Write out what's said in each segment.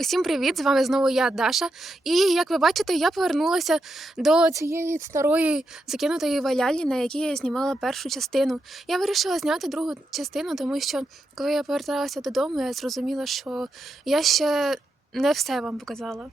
Усім привіт! З вами знову я, Даша. І як ви бачите, я повернулася до цієї старої закинутої валялі, на якій я знімала першу частину. Я вирішила зняти другу частину, тому що коли я поверталася додому, я зрозуміла, що я ще не все вам показала.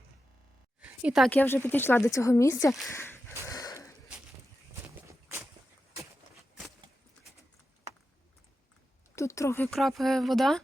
І так, я вже підійшла до цього місця. Тут трохи крапає вода,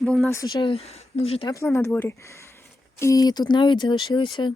бо в нас вже дуже тепло на дворі. І тут навіть залишилися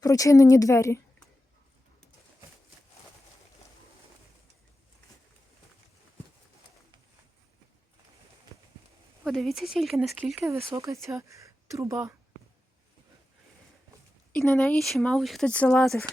прочинені двері. Подивіться тільки, наскільки висока ця труба. І на неї ще, мабуть, хтось залазив.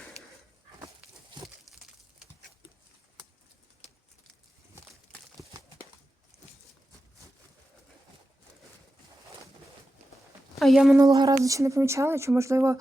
Я минулого разу ще не помічала, чи можливо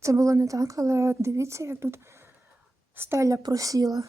це було не так, але дивіться, як тут стеля просіла.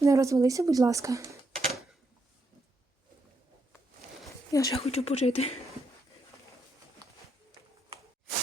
Не розвалися, будь ласка. Я ще хочу пожити.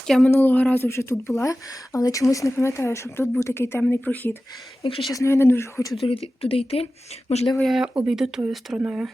Я минулого разу вже тут була, але чомусь не пам'ятаю, щоб тут був такий темний прохід. Якщо чесно, я не дуже хочу туди йти. Можливо, я обійду тою стороною.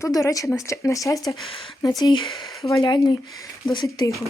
Тут, до речі, на, щастя, на цій валяльні досить тихо.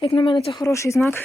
Як на мене, це хороший знак.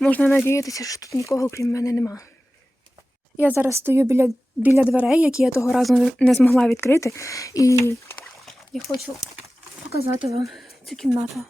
Можна надіятися, що тут нікого, крім мене, нема. Я зараз стою біля, біля дверей, які я того разу не змогла відкрити. І я хочу показати вам цю кімнату.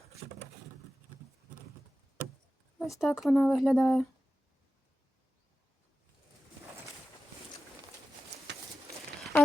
Ось так вона виглядає.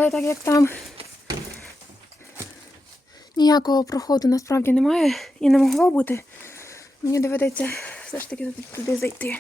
Але так як там ніякого проходу насправді немає і не могло бути, мені доведеться все ж таки туди, зайти.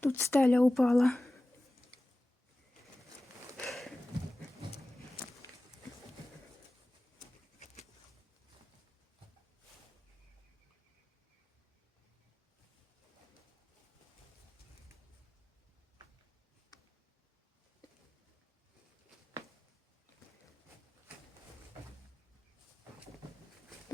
Тут стеля упала.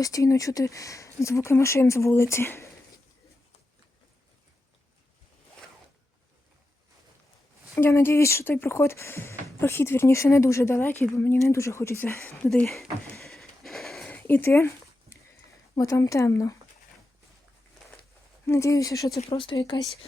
Постійно чути звуки машин з вулиці. Я надіюсь, що той проход, прохід, вірніше, не дуже далекий, бо мені не дуже хочеться туди іти, бо там темно. Надіюся, що це просто якась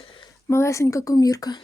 малесенька комірка.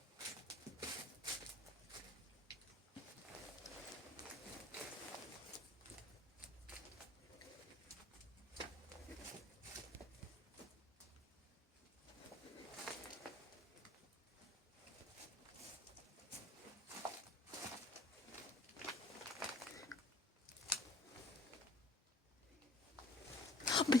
А, блін.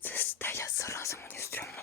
Це стеля зараза мені стрьомно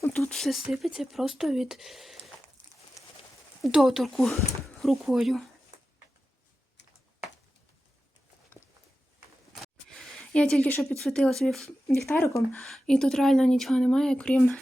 тут. Тут все сипеться просто від доторку рукою. Я тільки що підсвітила собі ліхтариком, і тут реально нічого немає, крім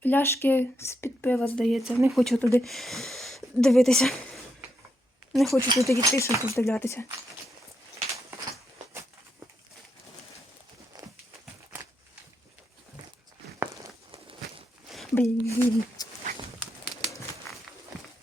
пляшки з-під пива, здається. Не хочу туди дивитися. Не хочу туди йти, щоб роздивлятися. Блін.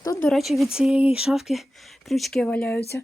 Тут, до речі, від цієї шафки крючки валяються.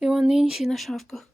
І вони інші на шафках.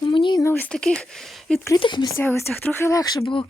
Ну, Мені на ось таких відкритих місцевостях трохи легше, бо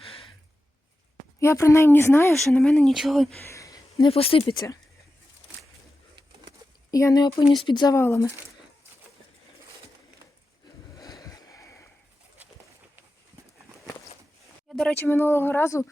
я принаймні знаю, що на мене нічого не посипеться. Я не опинюсь під завалами. Я, до речі, минулого разу,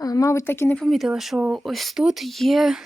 мабуть, так і не помітила, що ось тут є,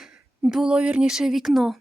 було вірніше вікно.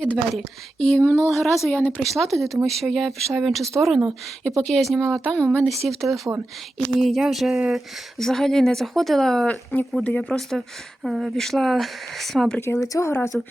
Є двері. І минулого разу я не прийшла туди, тому що я пішла в іншу сторону, і поки я знімала там, у мене сів телефон. І я вже взагалі не заходила нікуди. Я просто е, пішла з фабрики. Але цього разу,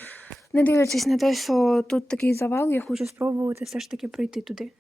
не дивлячись на те, що тут такий завал, я хочу спробувати все ж таки пройти туди.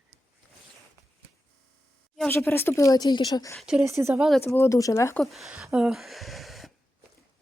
Я вже переступила тільки що через ці завали, це було дуже легко. Е,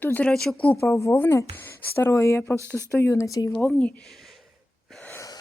Тут, до речі, купа вовни старої, я просто стою на цій вовні.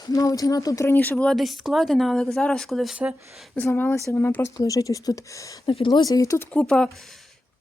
Мабуть, вона тут раніше була десь складена, але зараз, коли все зламалося, вона просто лежить ось тут на підлозі. І тут купа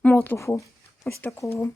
мотлуху ось такого.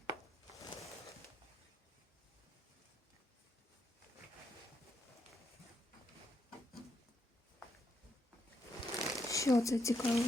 Що це цікаво?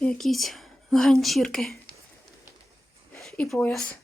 Якісь ганчірки і пояс.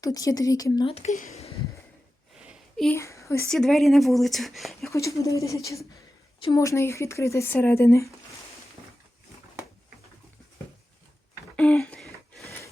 Тут є дві кімнатки і ось ці двері на вулицю. Я хочу подивитися, чи, чи можна їх відкрити зсередини.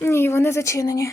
Ні, вони зачинені.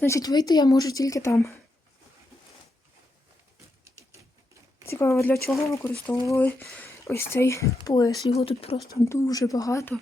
Значить, вийти я можу тільки там. Цікаво, для чого використовували ось цей пояс. Його тут просто дуже багато.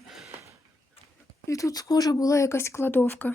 І тут, схоже, була якась кладовка.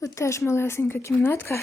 Тут теж малесенька кімнатка.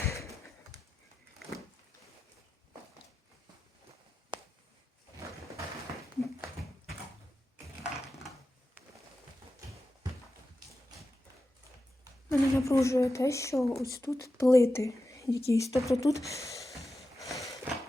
Мене напружує те, що ось тут плити якісь. Тобто тут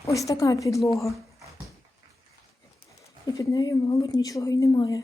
ось така підлога. І під нею, мабуть, нічого і немає.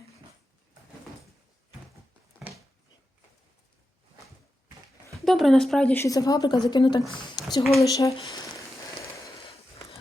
Добре, насправді, що ця фабрика закинута всього лише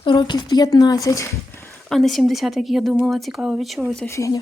років 15, а не 70, як я думала. Цікаво, від чого ця фігня.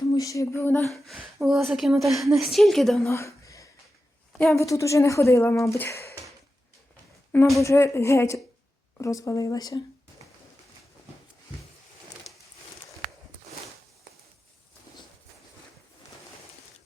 Тому що якби вона була закинута настільки давно, я би тут уже не ходила, мабуть. Вона б вже геть розвалилася.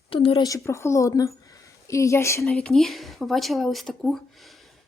Тут, до речі, прохолодно. І я ще на вікні побачила ось таку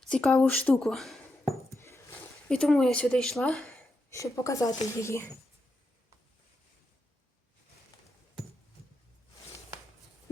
цікаву штуку. І тому я сюди йшла, щоб показати її.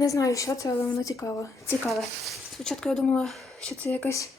Не знаю, що це, але воно цікаве. Цікаве. Спочатку я думала, що це якась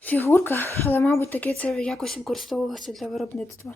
фігурка, але, мабуть, таки це якось використовувалося для виробництва.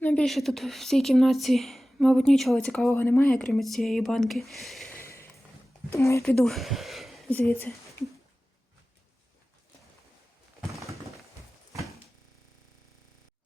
Найбільше тут в цій кімнаті, мабуть, нічого цікавого немає, крім цієї банки. Тому я піду звідси.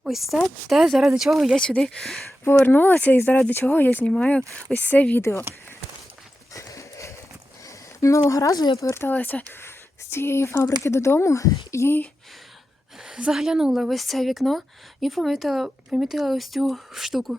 Ось це те, заради чого я сюди повернулася і заради чого я знімаю ось це відео. Минулого разу я поверталася з цієї фабрики додому і заглянула в ось це вікно і помітила, помітила ось цю штуку.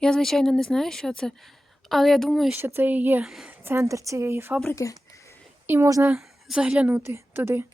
Я, звичайно, не знаю, що це, але я думаю, що це і є центр цієї фабрики, і можна заглянути туди.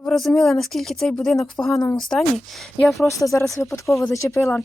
Щоб ви розуміли, наскільки цей будинок в поганому стані, я просто зараз випадково зачепила е,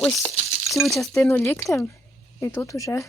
ось цю частину ліктем, і тут вже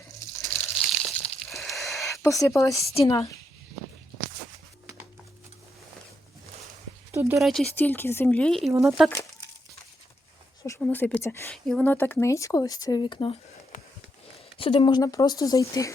посипалась стіна. Тут, до речі, стільки землі, і воно так. Що ж воно сипеться? І воно так низько, ось це вікно. Сюди можна просто зайти.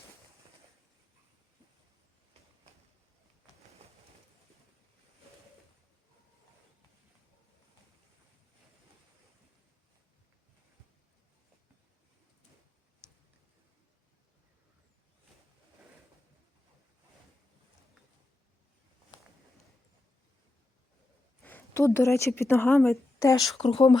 Тут, до речі, під ногами теж кругом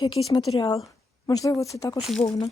якийсь матеріал. Можливо, це також вовна.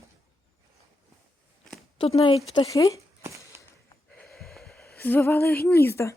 Тут навіть птахи звивали гнізда.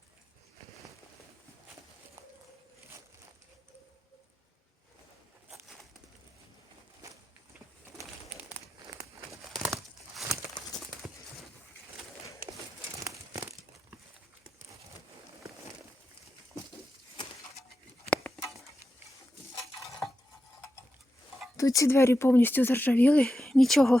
Тут ці двері повністю заржавіли, нічого.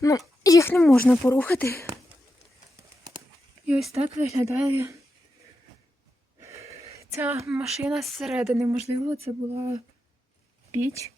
Ну, їх не можна порухати. І ось так виглядає ця машина зсередини. Можливо, це була піч.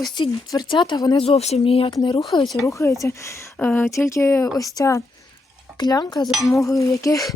Ось ці дверцята, вони зовсім ніяк не рухаються, рухається е, тільки ось ця клямка, за допомогою яких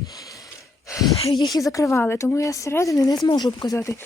їх і закривали. Тому я зсередини не зможу показати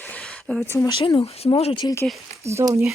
е, цю машину, зможу тільки ззовні.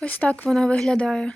Ось так вона виглядає.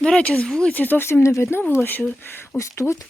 До речі, з вулиці зовсім не видно було, що ось тут.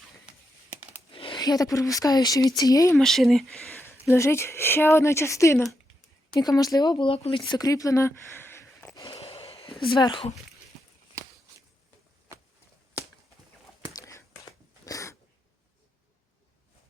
Я так припускаю, що від цієї машини лежить ще одна частина, яка, можливо, була колись закріплена зверху.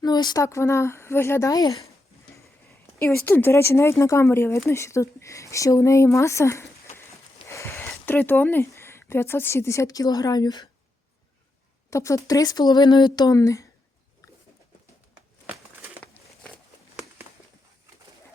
Ну, ось так вона виглядає. І ось тут, до речі, навіть на камері видно, що тут що у неї маса 3 тонни 560 кілограмів. Тобто 3,5 тонни.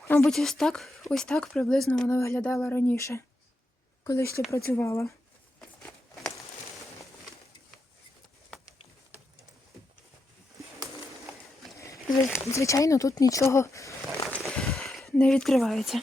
Мабуть, ось так, ось так приблизно вона виглядала раніше, коли ще працювала. Звичайно, тут нічого не відкривається.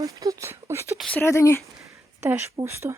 Ось тут, ось тут всередині теж пусто.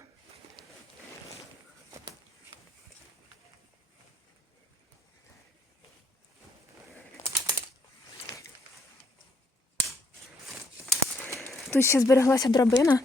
Тут ще збереглася драбина.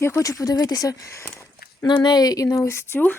Я хочу подивитися на неї і на ось цю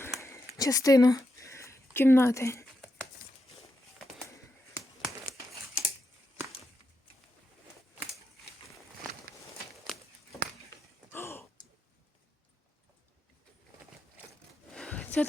частину кімнати.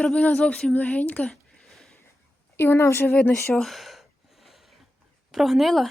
Драбина зовсім легенька. І вона вже видно, що прогнила.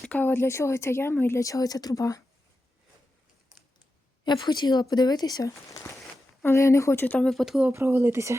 Цікаво, для чого ця яма і для чого ця труба. Я б хотіла подивитися, але я не хочу там випадково провалитися.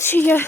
Тут ще є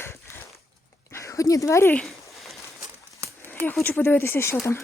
одні двері, Я хочу подивитися, що там.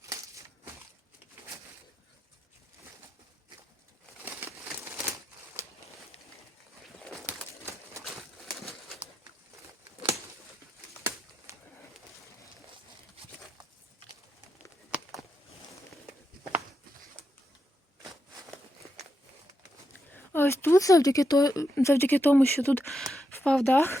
Ось тут завдяки, то, завдяки тому, що тут впав дах,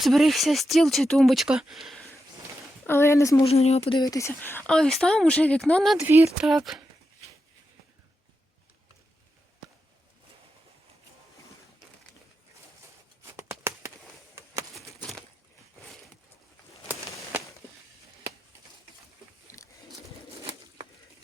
зберігся стіл чи тумбочка. Але я не зможу на нього подивитися. А ось там уже вікно на двір, так.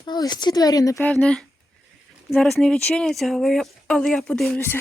А ось ці двері, напевне, зараз не відчиняться, але я, але я подивлюся.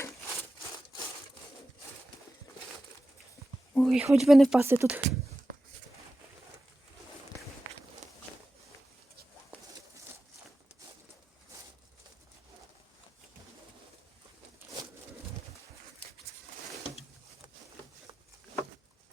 Ой, хоч би не впасти тут.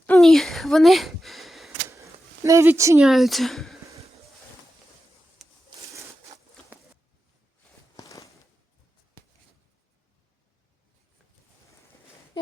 Ні, вони не відчиняються.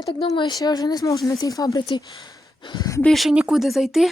Так думаю, що я вже не зможу на цій фабриці більше нікуди зайти.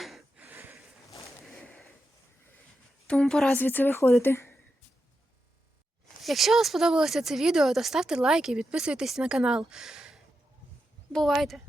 Тому пора звідси виходити. Якщо вам сподобалося це відео, то ставте лайк і підписуйтесь на канал. Бувайте!